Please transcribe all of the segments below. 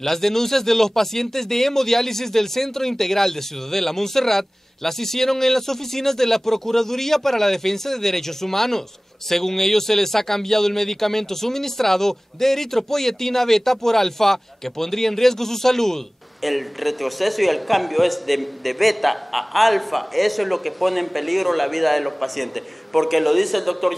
Las denuncias de los pacientes de hemodiálisis del Centro Integral de Ciudadela Montserrat las hicieron en las oficinas de la Procuraduría para la Defensa de Derechos Humanos. Según ellos, se les ha cambiado el medicamento suministrado de eritropoyetina beta por alfa, que pondría en riesgo su salud. El retroceso y el cambio es de, de beta a alfa, eso es lo que pone en peligro la vida de los pacientes, porque lo dice el doctor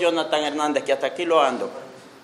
Jonathan Hernández, que hasta aquí lo ando,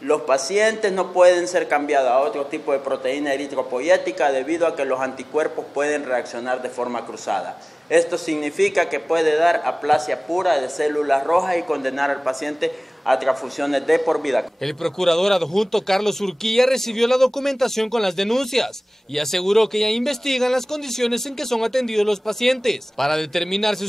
los pacientes no pueden ser cambiados a otro tipo de proteína eritropoyética debido a que los anticuerpos pueden reaccionar de forma cruzada. Esto significa que puede dar aplasia pura de células rojas y condenar al paciente a transfusiones de por vida. El procurador adjunto Carlos Urquilla recibió la documentación con las denuncias y aseguró que ya investigan las condiciones en que son atendidos los pacientes para determinar si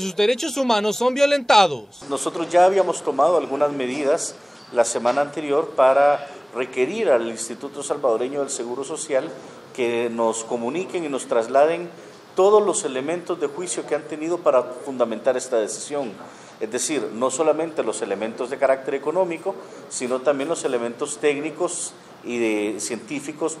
sus derechos humanos son violentados. Nosotros ya habíamos tomado algunas medidas la semana anterior para requerir al Instituto Salvadoreño del Seguro Social que nos comuniquen y nos trasladen todos los elementos de juicio que han tenido para fundamentar esta decisión. Es decir, no solamente los elementos de carácter económico, sino también los elementos técnicos y de científicos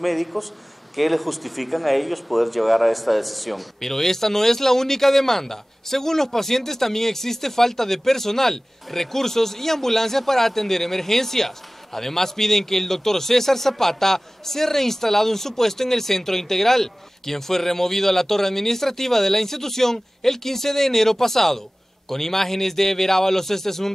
médicos que les justifican a ellos poder llegar a esta decisión. Pero esta no es la única demanda. Según los pacientes también existe falta de personal, recursos y ambulancias para atender emergencias. Además piden que el doctor César Zapata sea reinstalado en su puesto en el centro integral, quien fue removido a la torre administrativa de la institución el 15 de enero pasado. Con imágenes de Verábalos, este es un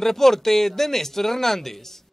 reporte de Néstor Hernández.